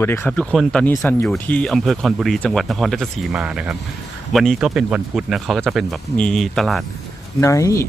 วัสดีครับทุกคนตอนนี้ซันอยู่ที่อำเภอคอนบุรีจังหวัดนครราชสีมานะครับ วันนี้ก็เป็นวันพุธนะเขาก็จะเป็นแบบมีตลาดไนท์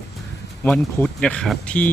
วันพุธนะครับที่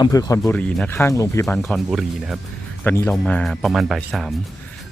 อำเภอคอนบุรีนะข้างโรงพยาบาลคอนบุรีนะครับ ตอนนี้เรามาประมาณบ่ายสาม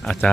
อาจจะ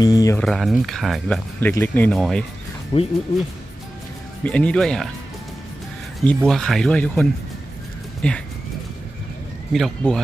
มีร้านขายแบบเล็กๆน้อยๆอุ้ยอุ้ยอุ้ยมีอันนี้ด้วยอะมีบัวขายด้วยทุกคนเนี่ยมีดอกบัว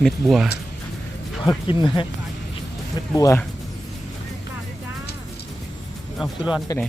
เม็ดบัวพอกินนะเม็ดบัว เอาสุรอนไปไหน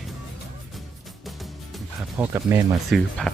พาพ่อกับแม่มาซื้อผัก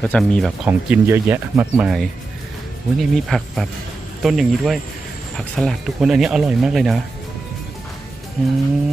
ก็จะมีแบบของกินเยอะแยะมากมายโอ้ยนี่มีผักแบบต้นอย่างนี้ด้วย ผักสลัดทุกคนอันนี้อร่อยมากเลยนะอืม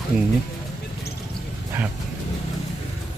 ถุงนี้ผัก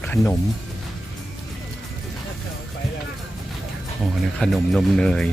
ขนม อ๋อนะขนมนมเนย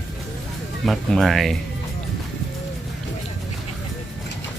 มากมาย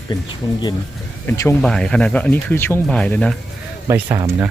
เป็นช่วงเย็น เป็นช่วงบ่ายขนาดว่าอันนี้คือช่วงบ่ายเลยนะบ่ายสามนะ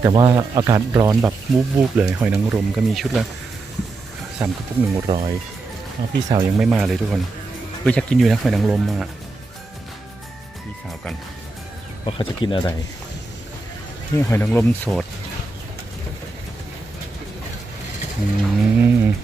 แต่ว่าอากาศร้อนแบบวูบๆเลยหอยนางรมก็มีชุดละสามกระปุกหนึ่งร้อยพี่สาวยังไม่มาเลยทุกคนเฮ้ยอยากกินอยู่นะหอยนางรมอะพี่สาวกันว่าเขาจะกินอะไรนี่หอยนางรมสด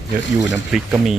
เยอะอยู่น้ำพริกก็มี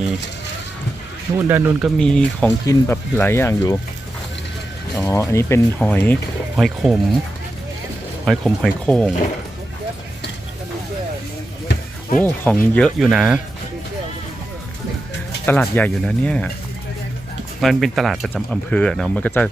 นู่นด้านนู้นก็มีของกินแบบหลายอย่างอยู่ อ๋อ อันนี้เป็นหอยหอยขม หอยขมหอยโข่งโอ้ของเยอะอยู่นะ ตลาดใหญ่อยู่นะเนี่ย มันเป็นตลาดประจำอำเภอเนาะมันก็จะ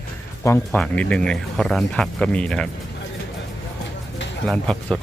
กว้างขวางนิดนึงเลยร้านผักก็มีนะครับ ร้านผักสด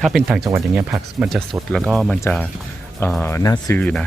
ถ้าเป็นต่างจังหวัดอย่างเงี้ยผักมันจะสดแล้วก็มันจะน่าซื้อนะ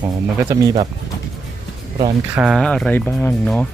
อ๋อมันก็จะมีแบบร้านค้าอะไรบ้างเนาะ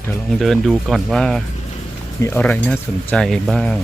เดี๋ยวลองเดินดูก่อนว่ามีอะไรน่าสนใจบ้าง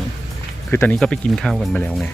คือตอนนี้ก็ไปกินข้าวกันมาแล้วไง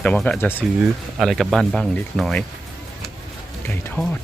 แต่ว่าก็อาจจะซื้ออะไรกลับบ้านบ้างเล็กน้อย ไก่ทอด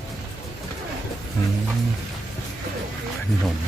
อขนม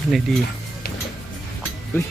อะไรดี อุ้ย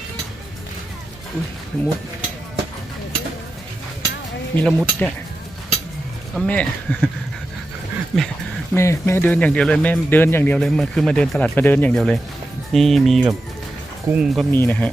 อุ้ยละมุด มีละมุดเนี่ยเอาแม่ แม่แม่แม่เดินอย่างเดียวเลยแม่เดินอย่างเดียวเลยมาคือมาเดินตลาดมาเดินอย่างเดียวเลย นี่มีแบบกุ้งก็มีนะฮะ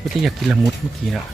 ก็จะอยากกินละมุดเมื่อกี้อะ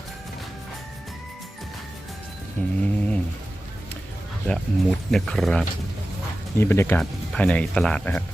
อืมละมุดนะครับ นี่บรรยากาศภายในตลาดนะฮะ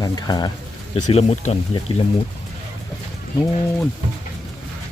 ร้านค้าเดี๋ยวซื้อละมุดก่อนอยากกินละมุด นู่น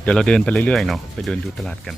เดี๋ยวเราเดินไปเรื่อยๆเนาะไปเดินดูตลาดกัน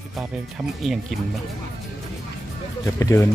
พี่ปาไปทำเอียงกินบ้างเดี๋ยวไปเดิน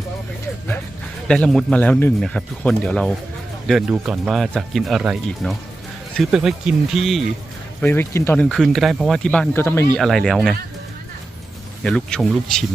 ได้ละมุดมาแล้วหนึ่งนะครับ ทุกคนเดี๋ยวเราเดินดูก่อนว่าจะกินอะไรอีกเนาะซื้อไปไว้กินที่ไปไว้กินตอนกลางคืนก็ได้เพราะว่าที่บ้านก็จะไม่มีอะไรแล้วไงเดี๋ยวลูกชงลูกชิ้น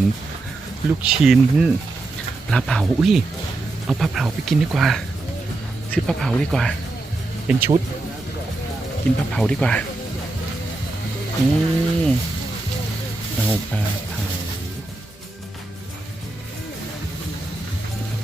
ลูกชิ้นปลาเผาอุ้ยเอาปลาเผาไปกินดีกว่า ซื้อปลาเผาดีกว่า เป็นชุด กินปลาเผาดีกว่า อืมเอาปลาเผา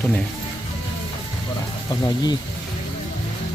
ตัวไหนเอาร้อยยี่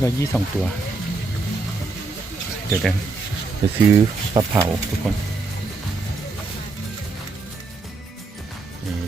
ร้อยยี่สองตัว เดี๋ยวกันจะซื้อปลาเผาทุกคน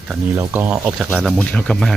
ตอนนี้เราก็ออกจากร้านละมุนแล้วก็มา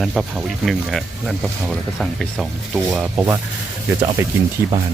ร้านปลาเผาอีกหนึ่งฮะร้านปลาเผาเราก็สั่งไปสองตัว เพราะว่าเดี๋ยวจะเอาไปกินที่บ้าน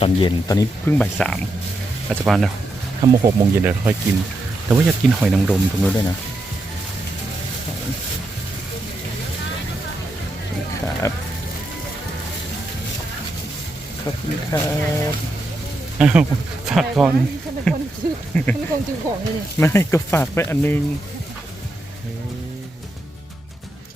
ตอนเย็น ตอนนี้เพิ่งบ่ายสามอาจจะประมาณห้าโมหกโมงเย็นเดี๋ยวค่อยกิน แต่ว่าอยากกินหอยนางรมตรงนู้นด้วยนะครับขอบคุณครับอ้าวฝากก่อนฉันเป็นคนซื้อฉันเป็นคนซื้อของเลยนี่ไม่ก็ฝากไปอันนึง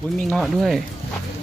อุ้ยมีเงาะด้วย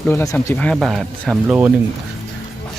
โลละสามสิบห้าบาทสามโลหนึ่ง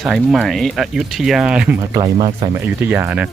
สายไหมอยุธยา มาไกลมากสายไหมอยุธยานะ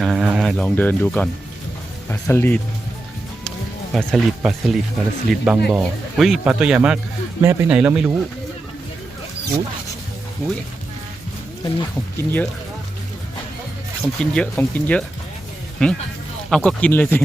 อ่าลองเดินดูก่อนปลาสลิดปลาสลิดปลาสลิดปลาสลิดบางบ่ออุ้ยปลาตัวใหญ่มาก แม่ไปไหนเราไม่รู้อุ้ยอุ้ยมันมีของกินเยอะ ของกินเยอะของกินเยอะหึเอาก็กินเลยสิ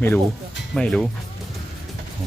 ไม่รู้ไม่รู้อ๋อ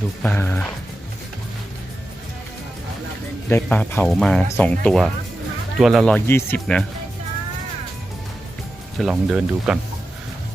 ดูปลา ได้ปลาเผามาสองตัว ตัวละร้อยยี่สิบนะ จะลองเดินดูก่อน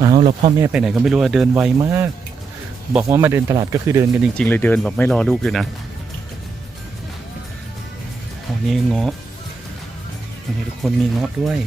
อ้าวแล้วพ่อแม่ไปไหนก็ไม่รู้เดินไวมาก บอกว่ามาเดินตลาดก็คือเดินกันจริง ๆ เลยเดินแบบไม่รอลูกเลยนะโอ้นี่เงาะนี่ทุกคนมีเงาะด้วย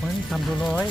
ว้ายสามโลร้อย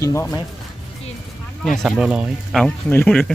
กินเงาะไหม เนี่ยสามโลร้อยเอ้าไม่รู้เลย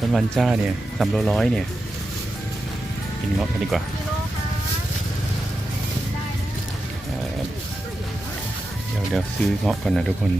วันวันจ้าเนี่ยสามโลร้อยเนี่ยกินเงาะกันดีกว่าเอ่อเดี๋ยวเดี๋ยวซื้อเงาะก่อนนะทุกคน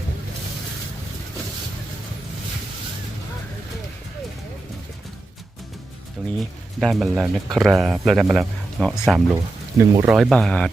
ตรงนี้ได้มาแล้วนะครับเราได้มาแล้วเงาะสามโลหนึ่งร้อยบาท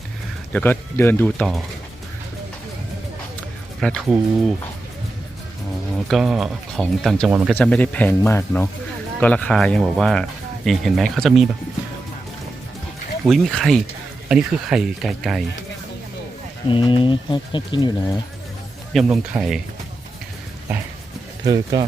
เดี๋ยวก็เดินดูต่อปลาทูอ๋อ ก็ของต่างจังหวัดมันก็จะไม่ได้แพงมากเนาะก็ราคายังแบบว่านี่เห็นไหมเขาจะมีแบบอุ้ยมีไข่ อันนี้คือไข่ไก่ไก่อืมน่าน่ากินอยู่นะยำลงไข่ไปเธอก็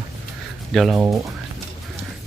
เดี๋ยวเรา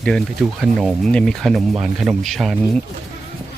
เดินไปดูขนมเนี่ยมีขนมหวานขนมชั้น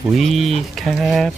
อุ้ยแคบ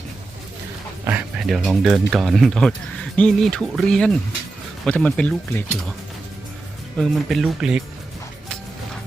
อะเดี๋ยวลองเดินก่อนโทษนี่นี่ทุเรียนว่าแต่มันเป็นลูกเล็กเหรอ เออ มันเป็นลูกเล็ก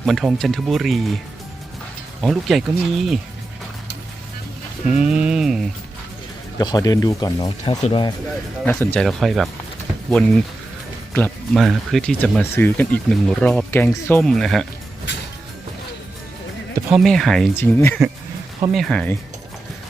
เหมือนทองจันทบุรี อ๋อ ลูกใหญ่ก็มี อืม เดี๋ยวขอเดินดูก่อนเนาะ ถ้าสมมติว่าน่าสนใจเราค่อยแบบ วนกลับมาเพื่อที่จะมาซื้อกันอีกหนึ่งรอบแกงส้มนะฮะ แต่พ่อแม่หายจริงๆ พ่อแม่หาย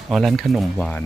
อ๋อ ร้านขนมหวาน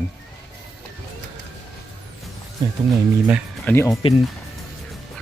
ตรงไหนมีไหมอันนี้อ๋อเป็น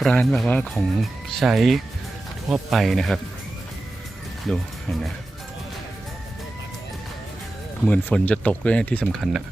ร้านแบบว่าของใช้ทั่วไปนะครับ ดูเห็นไหมเหมือนฝนจะตกด้วยที่สำคัญอะ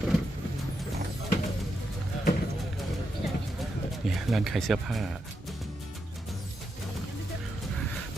นี่ร้านขายเสื้อผ้า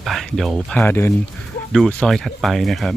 ไป เดี๋ยวพาเดินดูซอยถัดไปนะครับ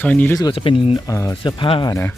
ซอยนี้รู้สึกว่าจะเป็นเอ่อเสื้อผ้านะ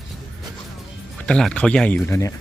ตลาดเขาใหญ่อยู่นะเนี่ย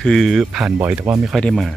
คือผ่านบ่อยแต่ว่าไม่ค่อยได้มา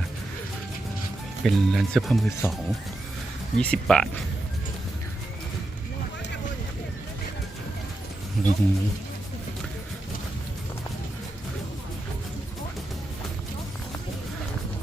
เป็นร้านเสื้อผ้ามือสองยี่สิบบาท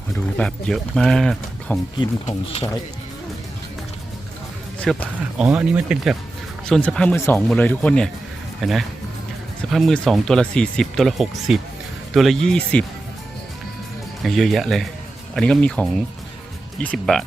มาดูแบบเยอะมากของกินของใช้เสื้อผ้า อ๋อ อันนี้มันเป็นแบบโซนเสื้อผ้ามือสองหมดเลยทุกคนเนี่ย เห็นไหมเสื้อผ้ามือสองตัวละสี่สิบตัวละหกสิบตัวละยี่สิบเยอะแยะเลย อันนี้ก็มีของ ยี่สิบบาท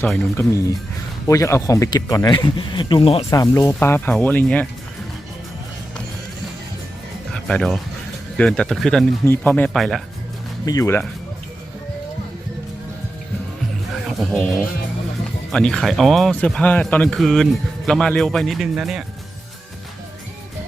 ซอยนู้นก็มี โอ้ยยังเอาของไปเก็บก่อนนะ ดูเงาะสามโลปลาเผาอะไรเงี้ยไปเดี๋ยวเดินแต่ตะคือตอนนี้พ่อแม่ไปแล้ว ไม่อยู่ล้วโอ้โห อันนี้ขายอ๋อเสื้อผ้าตอนกลางคืน เรามาเร็วไปนิดนึงนะเนี่ย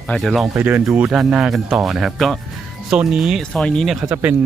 ไปเดี๋ยวลองไปเดินดูด้านหน้ากันต่อนะครับ ก็ โซนนี้ซอยนี้เนี่ยเขาจะเป็น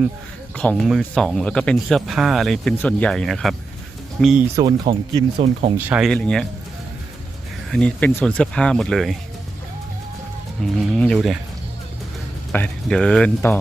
ของมือสองแล้วก็เป็นเสื้อผ้าอะไรเป็นส่วนใหญ่นะครับ มีโซนของกินโซนของใช้อะไรเงี้ย อันนี้เป็นโซนเสื้อผ้าหมดเลยอืมดูเดี๋ยไปเดินต่อ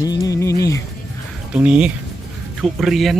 นี่นี่นี่นี่ตรงนี้ทุเรียน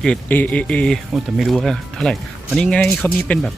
เกรด A A A โอ้แต่ไม่รู้ว่าเท่าไหร่อันนี้ไงเขามีเป็นแบบ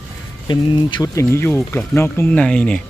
เป็นชุดอย่างนี้อยู่กรอบนอกนุ่มในเนี่ย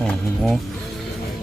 อ๋อ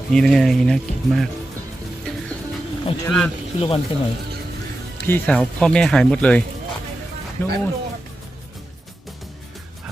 นี่ไงน่ากินมากเอาทุเรียนทุเรยนวันไปหน่อย พี่สาวพ่อแม่หายหมดเลยนู่น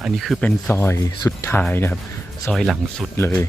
อันนี้คือเป็นซอยสุดท้ายนะครับ ซอยหลังสุดเลย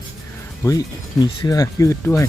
อุ้ยมีเสื้อยืดด้วย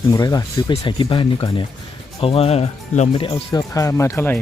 หนึ่งร้อยบาทซื้อไปใส่ที่บ้านดีกว่าเนี่ย เพราะว่าเราไม่ได้เอาเสื้อผ้ามาเท่าไหร่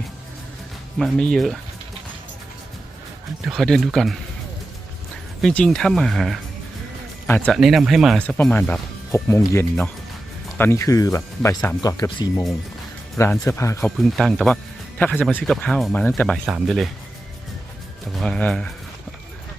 มาไม่เยอะ เดี๋ยวขอเดินดูก่อน จริงๆ ถ้ามา อาจจะแนะนำให้มาสักประมาณแบบหกโมงเย็นเนาะตอนนี้คือแบบบ่ายสามก่อนเกือบสี่โมงร้านเสื้อผ้าเขาเพิ่งตั้ง แต่ว่าถ้าใครจะมาซื้อกับข้าวออกมาตั้งแต่บ่ายสามได้เลย แต่ว่า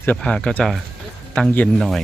เสื้อผ้าก็จะตั้งเย็นหน่อย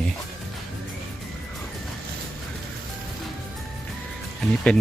อันนี้เป็น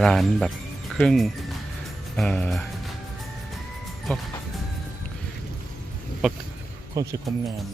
ร้านแบบเครื่องเอ่อพวกประความสวยความงาม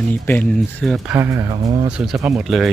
อันนี้เป็นเสื้อผ้า อ๋อส่วนเสื้อผ้าหมดเลย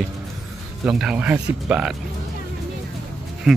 รองเท้าห้าสิบบาท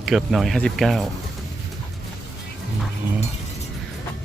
เกือบหน้อยห้าสิบเก้า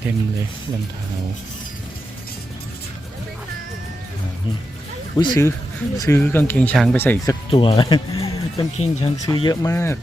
เต็มเลยรองเท้าอุ้ยซื้อซื้อกางเกงช้างไปใส่อีกสักตัวกางเกงช้างซื้อเยอะมาก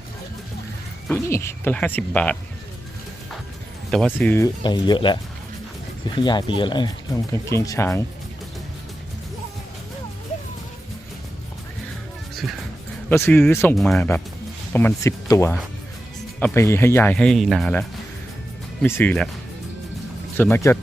อุ้ยนี่ตัวละห้าสิบบาท แต่ว่าซื้อไปเยอะแล้วซื้อให้ยายไปเยอะแล้วทำกางเกงช้าง ซื้อเราซื้อส่งมาแบบประมาณสิบตัว เอาไปให้ยายให้นาแล้ว ไม่ซื้อแล้ว ส่วนมากจะ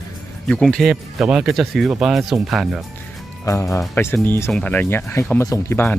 อยู่กรุงเทพแต่ว่าก็จะซื้อแบบว่าส่งผ่านแบบไปรษณีย์ส่งผ่านอะไรเงี้ยให้เขามาส่งที่บ้าน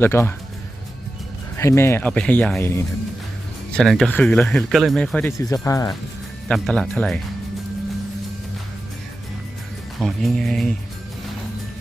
แล้วก็ให้แม่เอาไปให้ยายอย่นี้ครับฉะนั้นก็คือเลยก็เลยไม่ค่อยได้ซื้อเสื้อผ้าตามตลาดเท่าไหร่อ๋อนี่ไง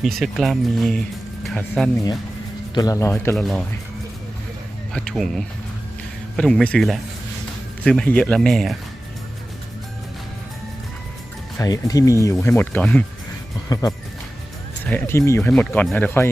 มีเสื้อกล้ามมีขาสั้นอย่างเงี้ย ตัวละร้อยตัวละร้อยผ้าถุงผ้าถุงไม่ซื้อแล้ว ซื้อมาให้เยอะแล้วแม่ ใส่อันที่มีอยู่ให้หมดก่อนแบบใส่อันที่มีอยู่ให้หมดก่อนนะเดี๋ยวค่อย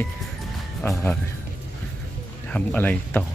อทำอะไรต่อ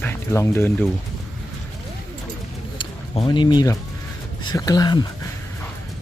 ไปเดี๋ยวลองเดินดู อ๋อ นี่มีแบบเสื้อกล้าม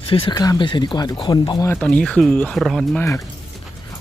ซื้อเสื้อกล้ามไปใส่ดีกว่าทุกคน เพราะว่าตอนนี้คือร้อนมาก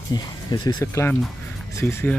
นี่เดี๋ยวซื้อเสื้อกล้าม ซื้อเสื้อ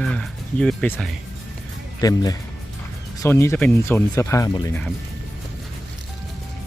ยืดไปใส่ เต็มเลย โซนนี้จะเป็นโซนเสื้อผ้าหมดเลยนะครับ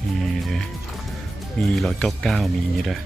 นี่มีร้อยเก้าเก้ามีอย่างนี้ด้วย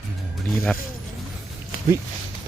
โอ้โหนี่แบบเฮ้ย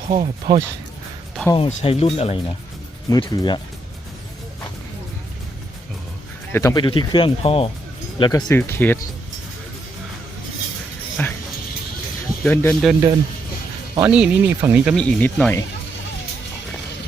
พ่อพ่อพ่อใช้รุ่นอะไรนะ มือถืออะเดี๋ยวต้องไปดูที่เครื่องพ่อ แล้วก็ซื้อเคสไปเดินเดินเดินเดิน อ๋อ นี่นี่นี่ฝั่งนี้ก็มีอีกนิดหน่อย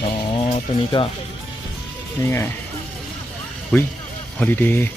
อ๋อ ตรงนี้ก็ นี่ไง อุ้ยฮอลิเดย์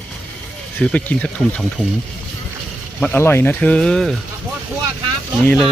ซื้อไปกินสักถุงสองถุง มันอร่อยนะเธอ โคตรคั่วครับนี่เล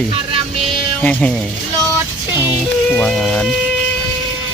ย คาราเมลแฮ่โรสชีๆเอาหวาน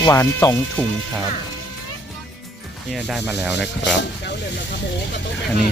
หวานสองถุงครับ เนี่ยได้มาแล้วนะครับ อันนี้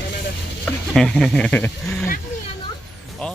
อ๋อ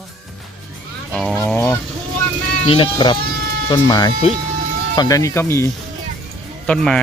อ๋อทั่วแม่ นี่นะครับต้นไม้เฮ้ยฝั่งด้านนี้ก็มีต้นไม้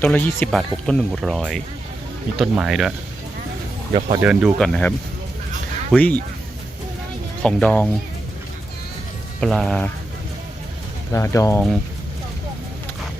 ต้นละยี่สิบาทหกต้นหนึ่งร้อยมีต้นไม้ด้วย เดี๋ยวขอเดินดูก่อนนะครับเฮ้ยของดอง ปลา ปลาดอง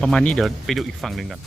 ประมาณนี้เดี๋ยวไปดูอีกฝั่งหนึ่งก่อน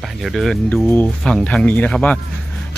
ไปเดี๋ยวเดินดูฝั่งทางนี้นะครับว่า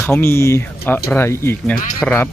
เขามีอะไรอีกนะครับ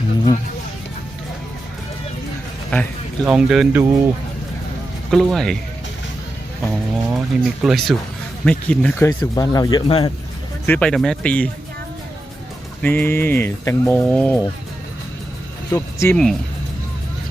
อืม ลองเดินดูกล้วย อ๋อ นี่มีกล้วยสุก ไม่กินนะกล้วยสุกบ้านเราเยอะมาก ซื้อไปเดี๋ยวแม่ตี นี่แตงโมลูกจิ้ม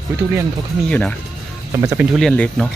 อุ้ยทุเรียนเขาก็มีอยู่นะ แต่มันจะเป็นทุเรียนเล็กเนาะ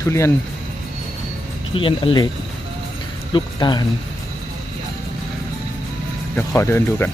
ทุเรียน ทุเรียนอันเล็ก ลูกตาล เดี๋ยวขอเดินดูกัน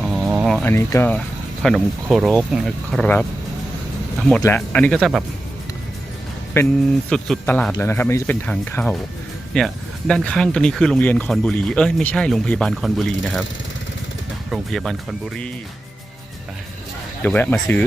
อ๋อ อันนี้ก็ ขนมโครกนะครับ หมดแล้ว อันนี้ก็จะแบบเป็นสุดๆตลาดแล้วนะครับอันนี้จะเป็นทางเข้า เนี่ยด้านข้างตัวนี้คือโรงเรียนคอนบุรี เอ้ยไม่ใช่โรงพยาบาลคอนบุรีนะครับ โรงพยาบาลคอนบุรีไปเดี๋ยวแวะมาซื้อ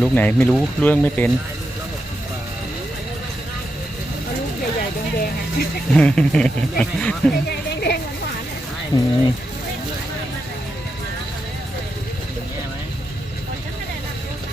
ลูกไหนไม่รู้เรื่องไม่เป็นลูกใหญ่ๆแดงๆอะใหญ่ๆแดงๆหวานๆอะ อืม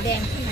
แดงที่ไหน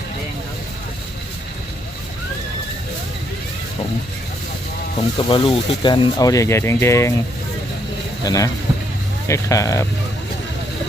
ผม ผมกับวาลูคือกันเอาใหญ่ๆแดงๆเดี๋ยนะแค่ครับ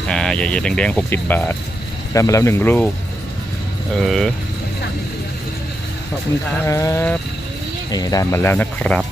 อ่าใหญ่ๆแดงๆหกสิบบาท ได้มาแล้วหนึ่งลูก เออ ขอบคุณครับเอได้มาแล้วนะครับ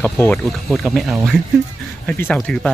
ข้าวโพดอุ้ยข้าวโพดก็ไม่เอา ให้พี่สาวถือไป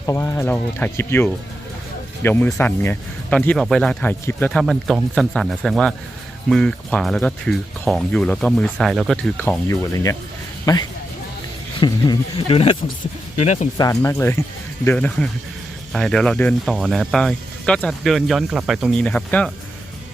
เพราะว่าเราถ่ายคลิปอยู่ เดี๋ยวมือสั่นไงตอนที่แบบเวลาถ่ายคลิปแล้วถ้ามันกองสั่นๆนะแสดงว่ามือขวาแล้วก็ถือของอยู่แล้วก็มือซ้ายแล้วก็ถือของอยู่อะไรเงี้ย ไหมดูน่าสงสดูน่าสงสารมากเลย เดินเอาไปเดี๋ยวเราเดินต่อนะป้ายก็จะเดินย้อนกลับไปตรงนี้นะครับ ก็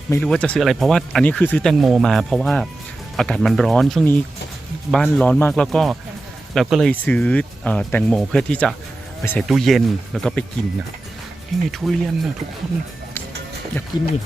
ไม่รู้ว่าจะซื้ออะไรเพราะว่า อันนี้คือซื้อแตงโมมา เพราะว่าอากาศมันร้อนช่วงนี้บ้านร้อนมากแล้วก็เราก็เลยซื้อเอ่อแตงโมเพื่อที่จะไปใส่ตู้เย็นแล้วก็ไปกินนะนี่ไงทุเรียนนะทุกคนอยากกินอยู่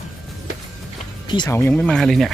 พี่สาวยังไม่มาเลยเนี่ย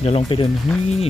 เดี๋ยวลองไปเดินนี่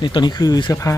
ในตัวนี้คือเสื้อผ้า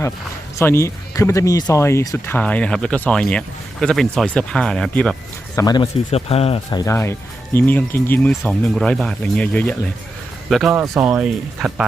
ซอยนี้คือมันจะมีซอยสุดท้ายนะครับ แล้วก็ซอยเนี้ยก็จะเป็นซอยเสื้อผ้านะครับที่แบบสามารถได้มาซื้อเสื้อผ้าใส่ได้นี่มีกางเกงยีนมือสองหนึ่งร้อยบาทอะไรเงี้ยเยอะแยะเลย แล้วก็ซอยถัดไป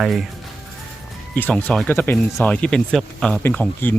อีกสองซอยก็จะเป็นซอยที่เป็นเสื้อเออเป็นของกิน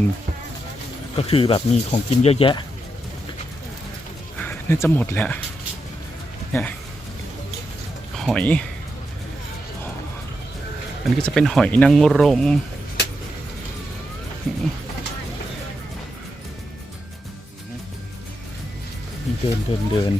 ก็คือแบบมีของกินเยอะแยะน่าจะหมดแหละเนี่ยหอยอันนี้ก็จะเป็นหอยนางรม เดินเดินเดิน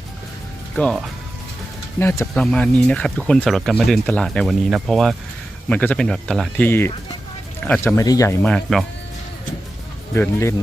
ก็น่าจะประมาณนี้นะครับ ทุกคนสำหรับการมาเดินตลาดในวันนี้นะ เพราะว่ามันก็จะเป็นแบบตลาดที่อาจจะไม่ได้ใหญ่มากเนาะเดินเล่น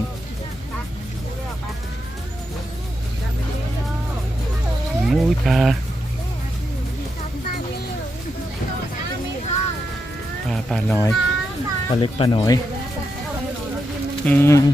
อุ้ยปลาปลาปลาน้อยปลาเล็กปลาน้อย อืม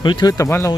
เฮ้ยเธอแต่ว่าเรา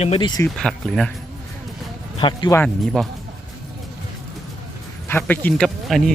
ยังไม่ได้ซื้อผักเลยนะ ผักที่ว่านนี้บอผักไปกินกับอันนี้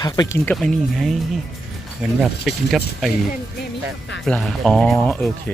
ผักไปกินกับไอ้นี่ไง เหมือนแบบไปกินกับไอ้ปลา อ๋อโอเค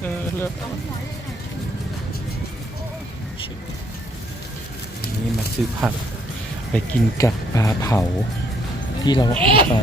เออเลือกนี่มาซื้อผักไปกินกับปลาเผา ที่เราเอาไป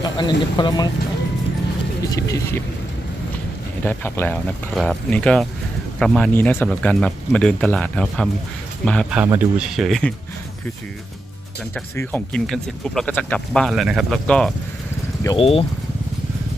เอาอันนี้พอละมั้งยี่สิบยี่สิบได้ผักแล้วนะครับ นี่ก็ประมาณนี้นะสำหรับการมามาเดินตลาดนะครับพามาพามาดูเฉยๆคือซื้อหลังจากซื้อของกินกันเสร็จปุ๊บเราก็จะกลับบ้านแล้วนะครับ แล้วก็เดี๋ยว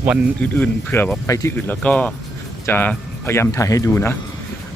วันอื่นๆ เผื่อว่าไปที่อื่นแล้วก็จะพยายามถ่ายให้ดูนะ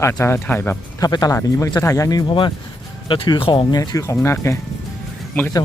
อาจจะถ่ายแบบถ้าไปตลาดอย่างนี้มันจะถ่ายยากนิดนึงเพราะว่า เราถือของไงถือของหนักไงมันก็จะ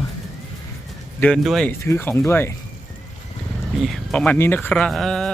เดินด้วยถือของด้วยนี่ประมาณนี้นะครั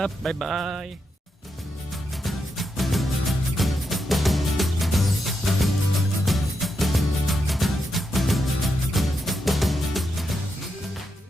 บบ๊ายบาย